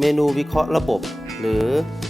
เมนูวิเคราะห์ระบบ หรือ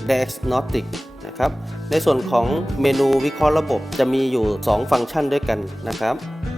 diagnostic นะครับ ในส่วนของเมนูวิเคราะห์ระบบจะมีอยู่ 2 ฟังก์ชันด้วยกันนะครับ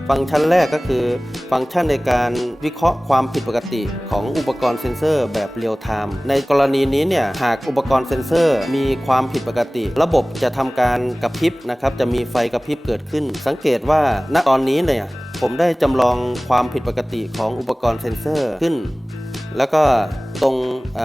ฟังก์ชันแรกก็คือ ฟังก์ชันในการวิเคราะห์ความผิดปกติของอุปกรณ์เซ็นเซอร์แบบเรียลไทม์ ในกรณีนี้เนี่ยหากอุปกรณ์เซ็นเซอร์มีความผิดปกติ ระบบจะทำการกระพริบนะครับ จะมีไฟกระพริบเกิดขึ้น สังเกตว่าณตอนนี้เนี่ยผมได้จำลองความผิดปกติของอุปกรณ์เซ็นเซอร์ขึ้น แล้วก็ ตรง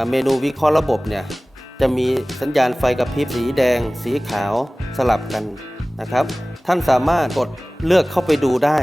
เมนูวิเคราะห์ระบบเนี่ยจะมีสัญญาณไฟกระพริบสีแดง สีขาวสลับกันนะครับ ท่านสามารถกดเลือกเข้าไปดูได้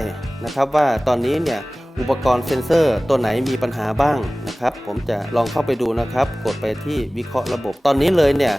นะครับ ว่าตอนนี้เนี่ยอุปกรณ์เซ็นเซอร์ตัวไหนมีปัญหาบ้างนะครับ ผมจะลองเข้าไปดูนะครับ กดไปที่วิเคราะห์ระบบ ตอนนี้เลยเนี่ย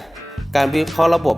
การวิเคราะห์ระบบ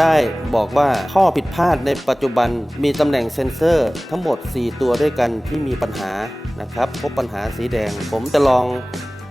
ได้บอกว่าข้อผิดพลาดในปัจจุบันมีตำแหน่งเซ็นเซอร์ทั้งหมด 4 ตัวด้วยกันที่มีปัญหานะครับ พบปัญหาสีแดง ผมจะลอง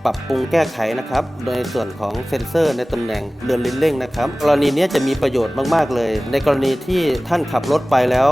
ปรับปรุงแก้ไขนะครับโดยในส่วนของเซ็นเซอร์ในตำแหน่งเรือนลิ้นเร่งนะครับกรณีนี้จะมีประโยชน์มาก ๆ เลย ในกรณีที่ท่านขับรถไปแล้ว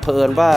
เผอิญว่า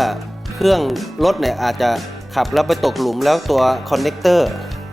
เครื่องรถเนี่ยอาจจะขับแล้วไปตกหลุมแล้วตัวคอนเนคเตอร์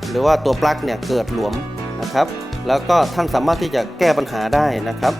หรือว่าตัวปลั๊กเนี่ยเกิดหลวมนะครับแล้วก็ท่านสามารถที่จะแก้ปัญหาได้นะครับ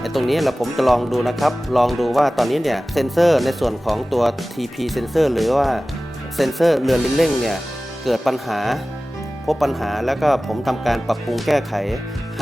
ไอ้ตรงนี้เราผมจะลองดูนะครับ ลองดูว่าตอนนี้เนี่ยเซนเซอร์ในส่วนของตัว TP เซนเซอร์หรือว่าเซนเซอร์เรือนลิ้นเร่งเนี่ยเกิดปัญหา พบปัญหาแล้วก็ผมทำการปรับปรุงแก้ไข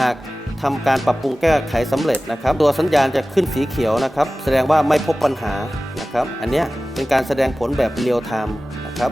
หากทำการปรับปรุงแก้ไขสำเร็จนะครับ ตัวสัญญาณจะขึ้นสีเขียวนะครับ แสดงว่าไม่พบปัญหานะครับ อันนี้เป็นการแสดงผลแบบเรียลไทม์นะครับ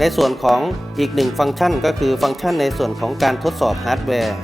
ในส่วนของอีกหนึ่งฟังก์ชันก็คือฟังก์ชันในส่วนของการทดสอบฮาร์ดแวร์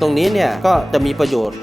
ตรงนี้เนี่ยก็จะมีประโยชน์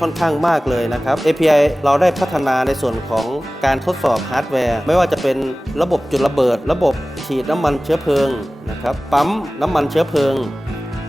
ค่อนข้างมากเลยนะครับ API เราได้พัฒนาในส่วนของการทดสอบฮาร์ดแวร์ ไม่ว่าจะเป็นระบบจุดระเบิด ระบบ ฉีดน้ำมันเชื้อเพลิงนะครับปั๊มน้ำมันเชื้อเพลิง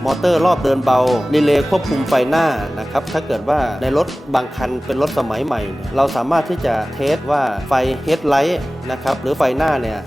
มอเตอร์รอบเดินเบารีเลย์ควบคุมไฟหน้านะครับถ้าเกิดว่าในรถบางคันเป็นรถสมัยใหม่ เราสามารถที่จะเทสว่าไฟเฮดไลท์นะครับหรือไฟหน้าเนี่ย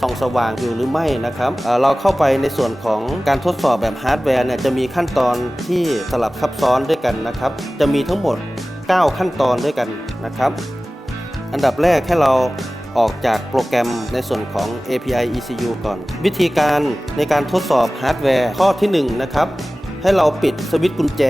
ส่องสว่างอยู่หรือไม่นะครับเเราเข้าไปในส่วนของการทดสอบแบบฮาร์ดแวร์เนี่ยจะมีขั้นตอนที่สลับซับซ้อนด้วยกันนะครับ จะมีทั้งหมด 9 ขั้นตอนด้วยกันนะครับ อันดับแรกให้เรา ออกจากโปรแกรมในส่วนของ API ECU ก่อน วิธีการในการทดสอบฮาร์ดแวร์ข้อที่ 1 นะครับ ให้เราปิดสวิตช์กุญแจ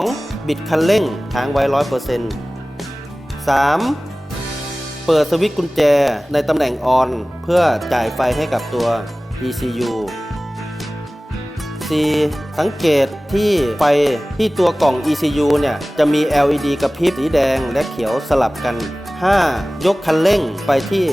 2. บิดคันเร่งค้างไว้ 100% 3. เปิดสวิตช์กุญแจในตำแหน่งออนเพื่อจ่ายไฟให้กับตัว ECU C สังเกตที่ไฟที่ตัวกล่อง ECU เนี่ย จะมี LED กระพริบสีแดงและเขียวสลับกัน 5. ยกคันเร่งไปที่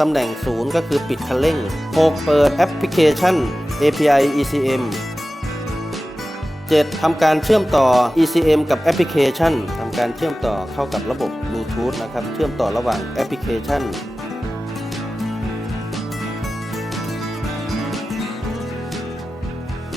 ตำแหน่ง 0 ก็คือปิดคันเร่ง 6. เปิดแอปพลิเคชัน API ECM 7. ทำการเชื่อมต่อ ECM กับแอปพลิเคชันทำการเชื่อมต่อเข้ากับระบบ Bluetooth นะครับ เชื่อมต่อระหว่างแอปพลิเคชัน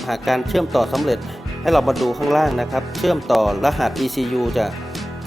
หากการเชื่อมต่อสำเร็จให้เรามาดูข้างล่างนะครับ เชื่อมต่อรหัส ECU จะ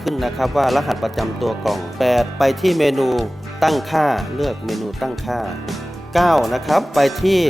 ขึ้นนะครับว่ารหัสประจำตัวกล่อง 8 ไปที่เมนูตั้งค่าเลือกเมนูตั้งค่า 9 นะครับ ไปที่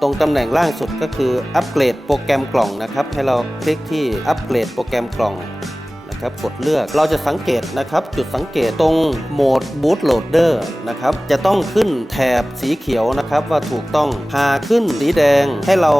ตรงตำแหน่งล่างสุดก็คืออัปเกรดโปรแกรมกล่องนะครับ ให้เราคลิกที่อัปเกรดโปรแกรมกล่องนะครับกดเลือกเราจะสังเกตนะครับ จุดสังเกตตรงโหมด Boot Loader นะครับจะต้องขึ้นแถบสีเขียวนะครับ ว่าถูกต้องหาขึ้นสีแดงให้เรา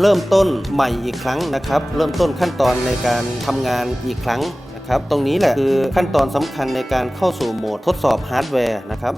เริ่มต้นใหม่อีกครั้งนะครับ เริ่มต้นขั้นตอนในการทำงานอีกครั้ง นะครับตรงนี้แหละคือขั้นตอนสำคัญในการเข้าสู่โหมดทดสอบฮาร์ดแวร์นะครับ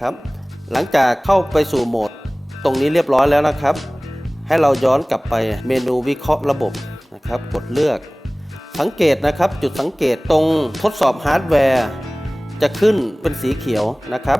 ครับหลังจากเข้าไปสู่โหมด ตรงนี้เรียบร้อยแล้วนะครับ ให้เราย้อนกลับไปเมนูวิเคราะห์ระบบนะครับ กดเลือก สังเกตนะครับจุดสังเกตตรงทดสอบฮาร์ดแวร์ จะขึ้นเป็นสีเขียวนะครับ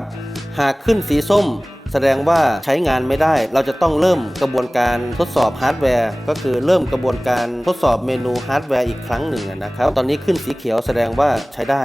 หากขึ้นสีส้มแสดงว่าใช้งานไม่ได้ เราจะต้องเริ่มกระบวนการทดสอบฮาร์ดแวร์ ก็คือเริ่มกระบวนการทดสอบเมนูฮาร์ดแวร์อีกครั้งหนึ่งนะครับ ตอนนี้ขึ้นสีเขียวแสดงว่าใช้ได้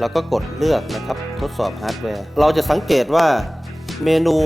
เราก็กดเลือกนะครับทดสอบฮาร์ดแวร์ เราจะสังเกตว่าเมนู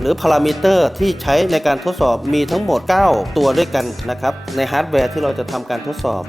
หรือพารามิเตอร์ที่ใช้ในการทดสอบมีทั้งหมด 9 ตัวด้วยกันนะครับในฮาร์ดแวร์ที่เราจะทำการทดสอบ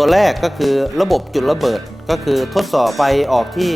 ตัวแรกก็คือระบบจุดระเบิดก็คือทดสอบไฟออกที่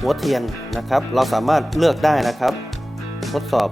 หัวเทียนนะครับ เราสามารถเลือกได้นะครับ ทดสอบ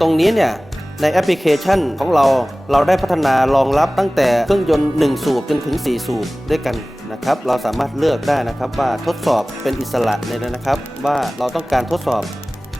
ตรงนี้เนี่ยในแอปพลิเคชันของเราเราได้พัฒนารองรับตั้งแต่เครื่องยนต์ 1 สูบจนถึง 4 สูบด้วยกันนะครับ เราสามารถเลือกได้นะครับว่าทดสอบเป็นอิสระเลยนะครับ ว่าเราต้องการทดสอบ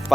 ไฟ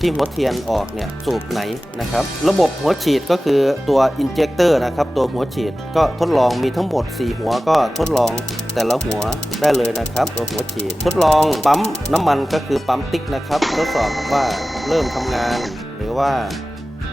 ที่หัวเทียนออกเนี่ยสูบไหนนะครับ ระบบหัวฉีดก็คือตัวอินเจ c เตอร์นะครับตัวหัวฉีดก็ทดลองมีทั้งหมด 4 หัวก็ทดลองแต่ละหัวได้เลยนะครับ ตัวหัวฉีด ทดลองปั๊มน้ำมันก็คือปั๊มติ๊กนะครับทดสอบว่าเริ่มทำงาน หรือว่า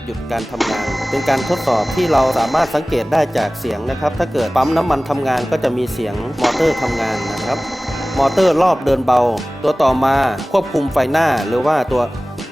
หยุดการทำงาน เป็นการทดสอบที่เราสามารถสังเกตได้จากเสียงนะครับ ถ้าเกิดปั๊มน้ำมันทำงานก็จะมีเสียงมอเตอร์ทำงานนะครับ มอเตอร์รอบเดินเบา ตัวต่อมาควบคุมไฟหน้าหรือว่าตัว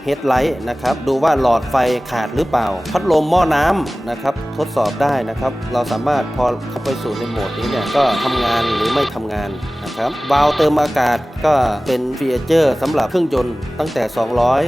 เฮดไลท์นะครับดูว่าหลอดไฟขาดหรือเปล่า พัดลมหม้อน้ำนะครับทดสอบได้นะครับ เราสามารถพอเข้าไปสู่ในโหมดนี้เนี่ยก็ทำงานหรือไม่ทำงานนะครับวาล์วเติมอากาศก็เป็นฟีเจอร์สำหรับเครื่องยนต์ตั้งแต่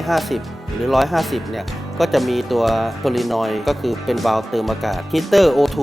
250 หรือ 150 เนี่ยก็จะมีตัวโซลินอยก็คือเป็นวาล์วเติมอากาศฮีเตอร์ O2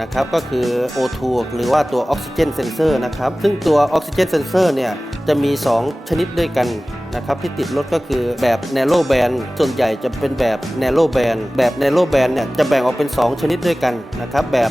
นะครับก็คือ O2 หรือว่าตัวออกซิเจนเซนเซอร์นะครับซึ่งตัวออกซิเจนเซนเซอร์เนี่ยจะมี 2 ชนิดด้วยกัน นะครับที่ติดรถก็คือแบบ narrow band ส่วนใหญ่จะเป็นแบบ narrow band แบบ narrow band เนี่ยจะแบ่งออกเป็น 2 ชนิดด้วยกันนะครับแบบ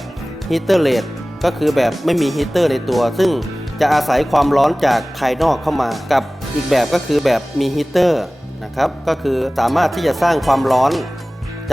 heater rate ก็คือแบบไม่มีฮีเตอร์ในตัว ซึ่งจะอาศัยความร้อนจากภายนอกเข้ามากับอีกแบบก็คือแบบมีฮีเตอร์นะครับก็คือสามารถที่จะสร้างความร้อน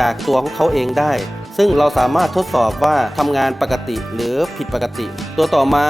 จากตัวของเขาเองได้ ซึ่งเราสามารถทดสอบว่าทำงานปกติหรือผิดปกติ ตัวต่อมา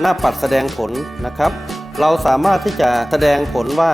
หน้าปัดแสดงผลนะครับ เราสามารถที่จะแสดงผลว่า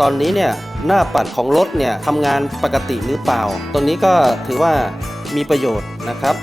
ตอนนี้เนี่ยหน้าปัดของรถเนี่ยทำงานปกติหรือเปล่า ตัวนี้ก็ถือว่ามีประโยชน์นะครับ